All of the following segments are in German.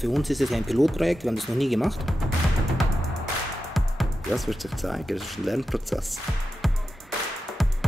Für uns ist es ein Pilotprojekt, wir haben das noch nie gemacht. Ja, es wird sich zeigen, es ist ein Lernprozess.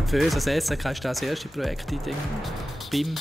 Für uns als SRK ist das, das erste Projekt in dem BIM.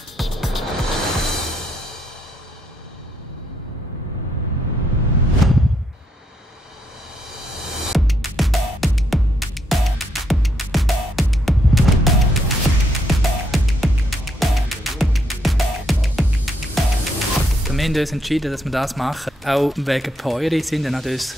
Wir haben uns entschieden, dass wir das machen. Auch wegen Peuri sind dann uns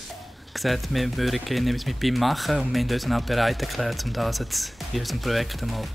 gesagt, wir würden gerne etwas mit BIM machen und wir haben uns dann auch bereit erklärt, um das jetzt in unserem Projekt einmal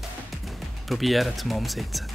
probieren zu umsetzen.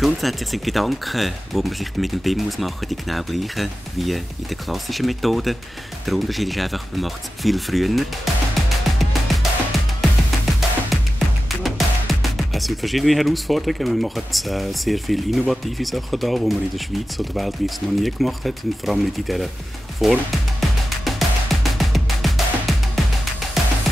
Grundsätzlich sind die Gedanken, die man sich mit dem BIM machen muss, genau gleichen wie in der klassischen Methode. Der Unterschied ist einfach, man macht es viel früher. Es sind verschiedene Herausforderungen. Wir machen äh, sehr viele innovative Sachen da, die man in der Schweiz oder weltweit noch nie gemacht hat und vor allem nicht in dieser Form.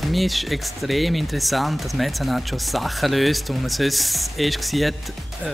Für mich ist es extrem interessant, dass man jetzt halt schon Sachen löst, wo man sonst erst sieht, äh,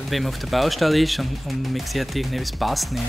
wenn man auf der Baustelle ist und, und man sieht, irgendetwas passt nicht.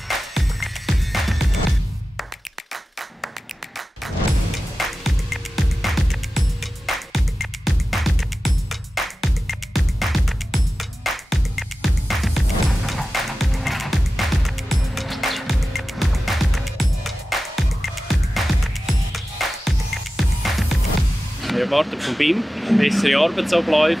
Erwarten vom BIM bessere Arbeitsabläufe,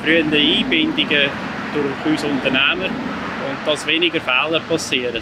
frühere Einbindungen durch uns Unternehmer und dass weniger Fehler passieren.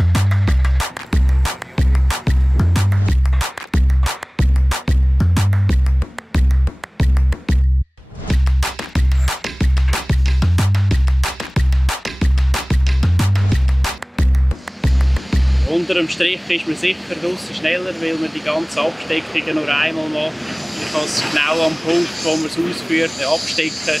Unter dem Strich ist man sicher draussen schneller, weil man die ganzen Absteckungen nur einmal macht. Man kann es genau am Punkt, wo man es ausführt, abstecken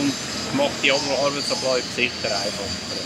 und macht die Arbeitsabläufe sicher einfacher.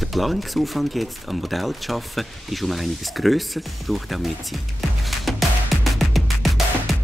Der Planungsaufwand jetzt am Modell zu arbeiten, ist um einiges grösser, braucht auch mehr Zeit.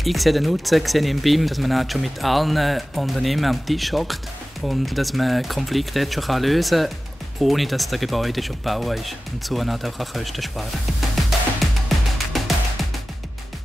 Ich sehe den Nutzen sehe ich im BIM, dass man halt schon mit allen Unternehmen am Tisch hockt und dass man Konflikte jetzt schon lösen kann, ohne dass das Gebäude schon gebaut ist und so auch Kosten sparen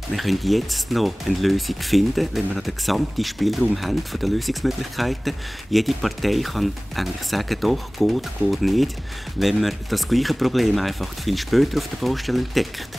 Wir können jetzt noch eine Lösung finden, wenn wir noch den gesamten Spielraum haben von den Lösungsmöglichkeiten. Jede Partei kann eigentlich sagen, doch, geht, geht nicht. Wenn man das gleiche Problem einfach viel später auf der Baustelle entdeckt,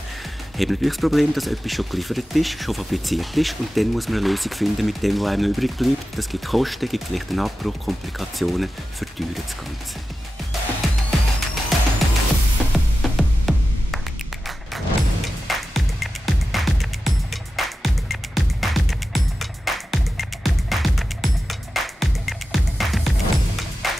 hat man natürlich das Problem, dass etwas schon geliefert ist, schon fabriziert ist und dann muss man eine Lösung finden mit dem, was einem übrig bleibt. Das gibt Kosten, gibt vielleicht einen Abbruch, Komplikationen, verteuert das Ganze.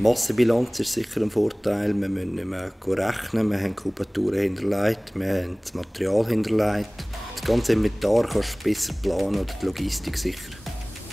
Massenbilanz ist sicher ein Vorteil. Wir müssen nicht mehr rechnen, wir haben Kubaturen hinterlegt, wir haben das Material hinterlegt. Das ganze Inventar kannst du besser planen oder die Logistik sicher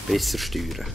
besser steuern.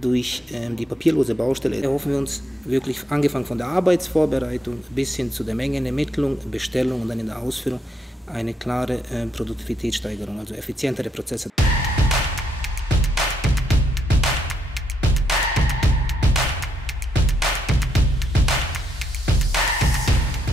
Durch ähm, die papierlose Baustelle erhoffen wir uns wirklich angefangen von der Arbeitsvorbereitung bis hin zu der Mengenermittlung, Bestellung und dann in der Ausführung eine klare äh, Produktivitätssteigerung, also effizientere Prozesse.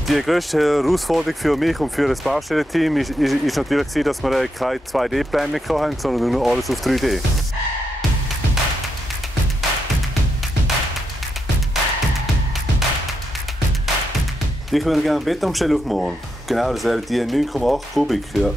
Die grösste Herausforderung für mich und für das Baustellenteam ist, ist, ist natürlich, dass wir keine 2D-Pläne mehr haben, sondern nur alles auf 3D. Ich würde gerne eine Betonstelle aufmachen. Genau, das wären die 9,8 Kubik. Ja.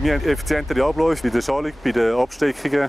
Wir haben effizientere Abläufe bei der Schalung, bei den Absteckungen,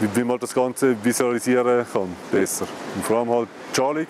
wie man das Ganze visualisieren kann, besser. Und vor allem halt die Schalung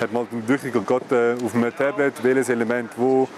hat man wirklich gerade auf einem Tablet, welches Element wo,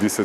wie es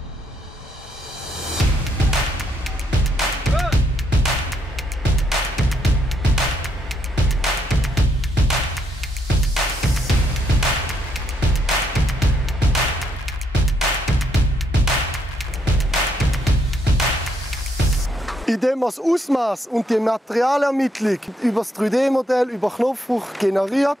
Indem man das Ausmaß und die Materialermittlung über das 3D-Modell, über Knopfdruck generiert,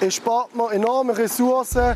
erspart man enorme Ressourcen.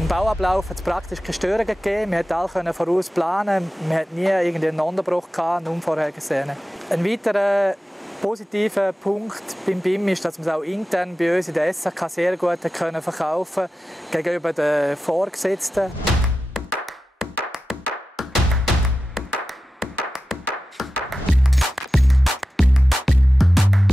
Im Bauablauf hat es praktisch keine Störungen gegeben. Wir konnten alles voraus planen. Wir hatten nie einen Unterbruch, einen unvorhergesehenen. Ein weiterer positiver Punkt beim BIM ist, dass wir es auch intern bei uns in der SAK sehr gut können verkaufen gegenüber den Vorgesetzten.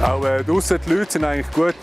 Auch äh, draussen, die Leute sind eigentlich gut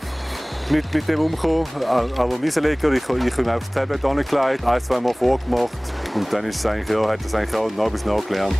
mit, mit dem umgekommen. Auch Miesenleger, ich, ich habe auf das Tablet angelegt, ein, zwei Mal vorgemacht und dann ist es eigentlich, ja, hat das eigentlich auch nach bis nach gelernt.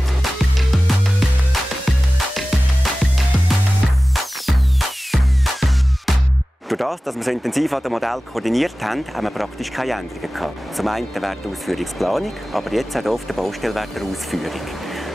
Durch das, dass wir so intensiv an dem Modell koordiniert haben, haben wir praktisch keine Änderungen gehabt. Zum einen während der Ausführungsplanung, aber jetzt auch auf der Baustelle der Ausführung.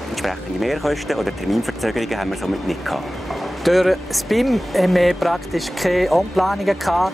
Entsprechende Mehrkosten oder Terminverzögerungen haben wir somit nicht gehabt. Durch das BIM haben wir praktisch keine Anplanungen gehabt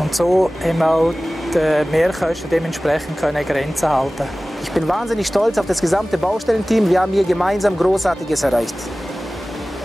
und so haben wir auch die Mehrkosten dementsprechend können Grenzen halten. Ich bin wahnsinnig stolz auf das gesamte Baustellenteam. Wir haben hier gemeinsam Großartiges erreicht.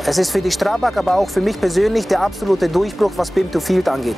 Es ist für die Strabag, aber auch für mich persönlich der absolute Durchbruch, was BIM to Field angeht.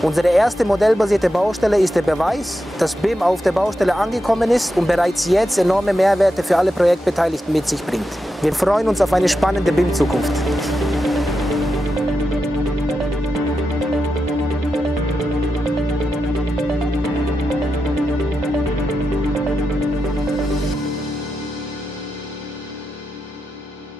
Unsere erste modellbasierte Baustelle ist der Beweis, dass BIM auf der Baustelle angekommen ist und bereits jetzt enorme Mehrwerte für alle Projektbeteiligten mit sich bringt. Wir freuen uns auf eine spannende BIM-Zukunft.